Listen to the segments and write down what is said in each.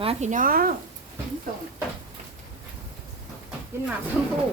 มาพี่น้องกินส่งกินหมากส้มผู้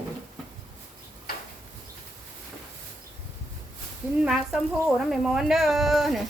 กินหมากส้มผู้น้ำไม่มอนเด้อเนี่ย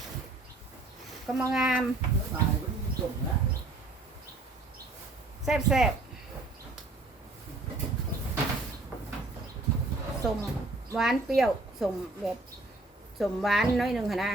ก็มางามแซ่บแซ่บสมหวานเปรี้ยวสมแบบสมหวานน้อยหนึ่งค่ะนะ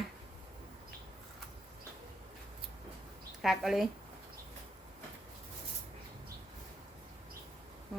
คักเอะไร เ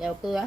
ดี๋ยวเกลือ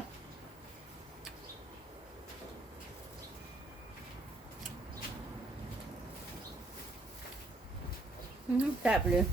อืมแซ่บเลย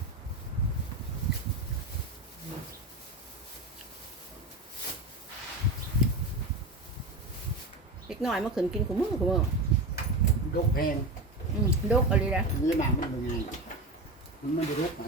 เล็กน้อยมาขึ้นกินขมือขมือยกแพงอืมดกอะไรนะนี่หนามันเป็นไง มันมันจะลุกไหม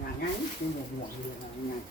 งานง่ายที่หมวกหมวกเลยนะง่าย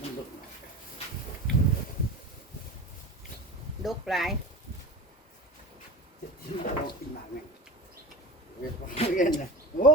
มันลุกดกหลายที่เรากินหนักไงเรียกว่าเรียนเลยโอ้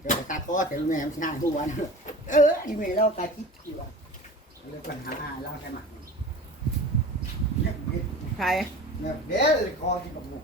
เดี๋ยวตาคอแต่แม่ไม่ใช่ทุกวันเออไอ้แม่เราตาคิดที่ว่าเรื่องปัญหาเราใช่ไหมเนี่ยใครเนี่ยเดี๋ยวคอที่กับหมว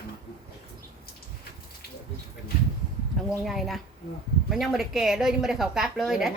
กทางวงใหญ่นะมันยังไม่ได้แก่เลยยังไม่ได้เข่ากลับเลยเด้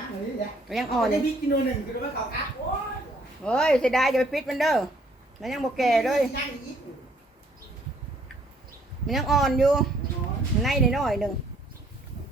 มันยังอ่อนได้พี่กินโนหนึ่งคือว่าเขาอัพโอ้ยเฮ้ยเสียดายอย่าไปปิดมันเด้อมันยังบ่แก่เลยนั่งยิ้มมันยังอ่อนอยู่ในน้อยๆหนึ่ง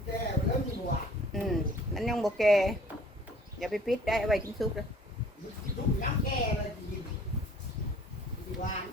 แก่แล้วมีบัวอืมมันยังบ่แก่อย่าไปปิดได้เอาไว้กินซุปเลย ทุกน้ำแก่เลยยิ้มดีหวาน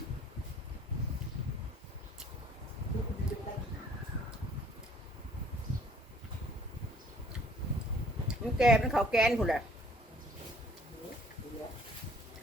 มัน แก่มันเขาแกนพุ่นแหละ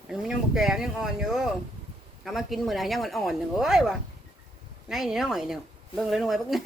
มันยังบ่แก่มันยังอ่อนอยู่เอามากินมื้อไหนยังอ่อนๆหนึ่งโอ้ยว่ะในนิดหน่อยหนึ่งเบิ่งเลยหน่วยบักไง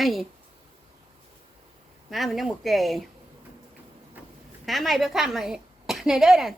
น้ามันยังบ่แก่หาไม้ไปค้ำไม้ในเด้อน่ะ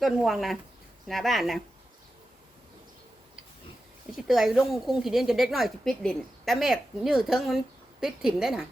ต้นม่วงน่ะหน้าบ้านน่ะไอ้สิเตยลงคุ้งขี้ดินจะเด็กน้อยสิปิดดิน แต่แม่ยื้อเทิงมันปิดถิ่มได้น่ะ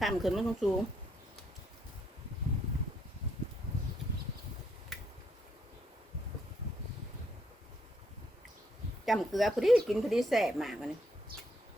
ข้ามขึ้นมันสูงสูงจำเกลือพอดีกินพอดีแสบมากมัน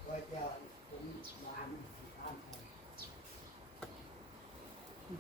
ก็จะผมหวาน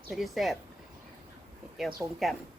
พอดีแสบเจียวพงจำ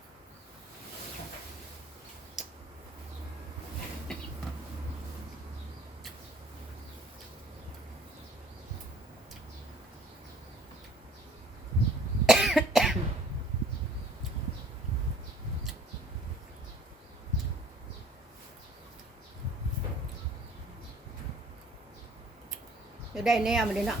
จะได้แนวมันเลยเนาะ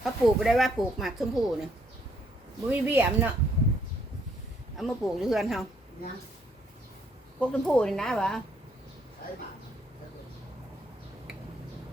เขาปลูกไปได้ว่าปลูกหมากชมพูเนี่ยบ่มีเบี้ยมเนาะเอามาปลูกเฮือนเฮาพวกชมพูนี่นะวะ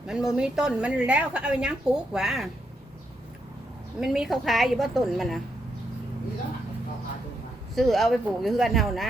มันบ่มีต้นมันแล้วเขาเอาไปยังปลูกวะมันมีเขาขายอยู่บ่ต้นมันนะซื้อเอาไปปลูกอยู่เฮือนเฮานะ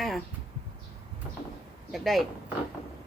อยากได้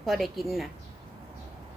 พอได้กินน่ะ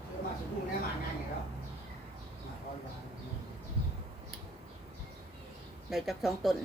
เชื่อมาสุดทุ่งนี้มาง่ายไงแล้วมาคอยกัน ได้จักสองต้น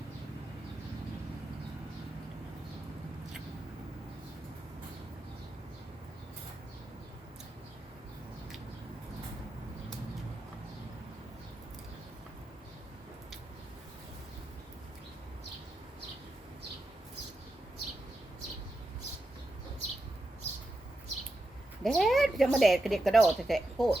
แดดจะมาแดดกระเด็กกระโดดแท้ๆโคตร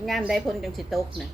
จะงามได้พ้นจังสิตกนะ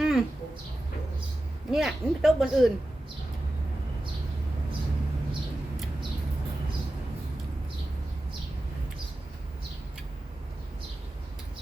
อืมเนี่ยมันไปตกบนอื่น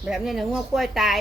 แบบนี้เนี่ยงัวกล้วยตาย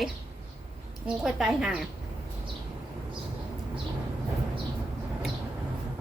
งัวกล้วยตายห่า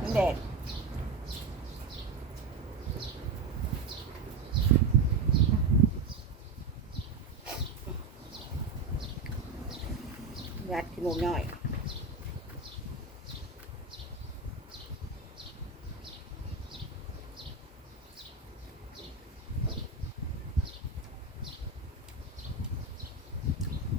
มันแดด รัดขี้มูกหน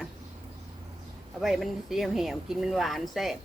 ่ เอาไว้มันเสียแหมกินมันหวานแซ่บ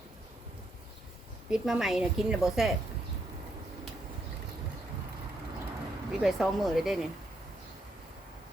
ปิดมาใหม่นะกินแล้วบ่แซ่บปิดไปสองมือเลยได้เนี่ย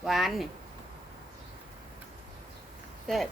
หวานเนี่ยแซ่บ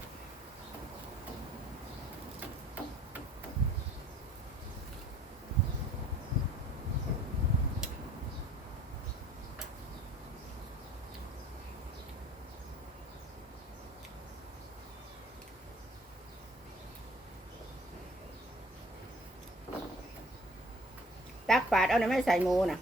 ตักฝาดเอานะไม่ใส่หมูนะ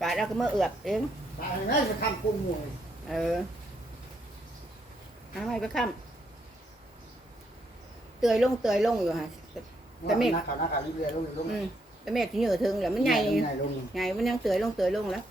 ฝาดเอาก็เมื่อเอือบเองตายนั่นจะทำกุ้งมวยเออเอาไม่ไปข้ามเตยลงเตยลงอยู่ฮะแต่ไม่นักข่าวนักข่าวเรื่อยๆลงลงอืมแต่แม่ที่เหนือถึงแล้วมันใหญ่ใหญ่ลงใหญ่มันยังเตยลงเตยลงแล้ว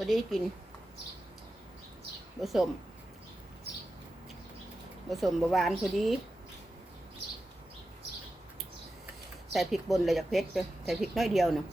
พอดีกินผสม ผสมบหวานพอดี ใส่พริกบนเลยจากเผ็ดไปใส่พริกน้อยเดียวเนาะ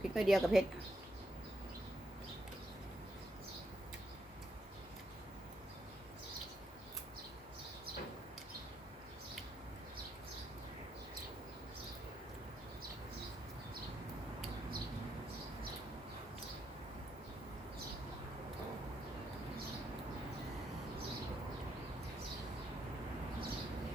พริกน้อยเดียวกับเผ็ด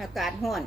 อากาศห้อน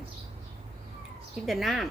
กินแต่น้ำ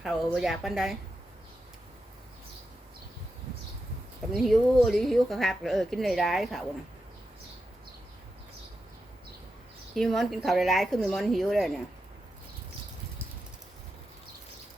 เขาบ่อยากปันใดแต่มันหิวหรือหิวคักเออกินหลายเขาน่ะที่มอนกินข้าวหลายๆคือมีมอนหิวเลยเนี่ย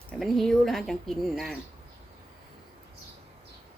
แต่มันหิวแล้วฮะจังกินนะ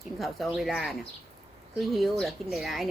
กินข้าวสองเวลาเนี่ยคือหิวแล้วกินได้หลาย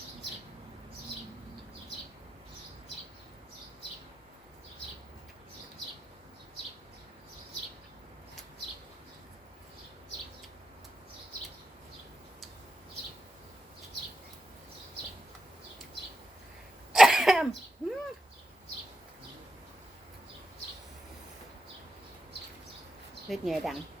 ๆแน่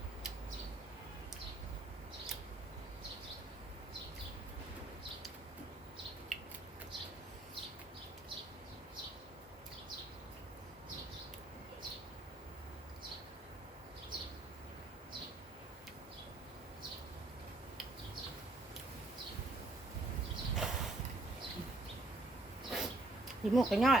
หมกกันย่อย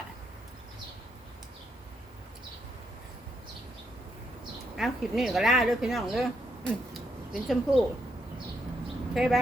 เอาคลิปนี้ก็ล่าด้วยพี่น้องด้วยเป็นชมพู่ใช่ไหม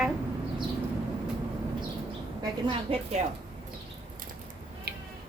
ไปกินมาเพชรแก้ว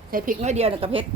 ใส่พริกน้อยเดียวนะกับเพชร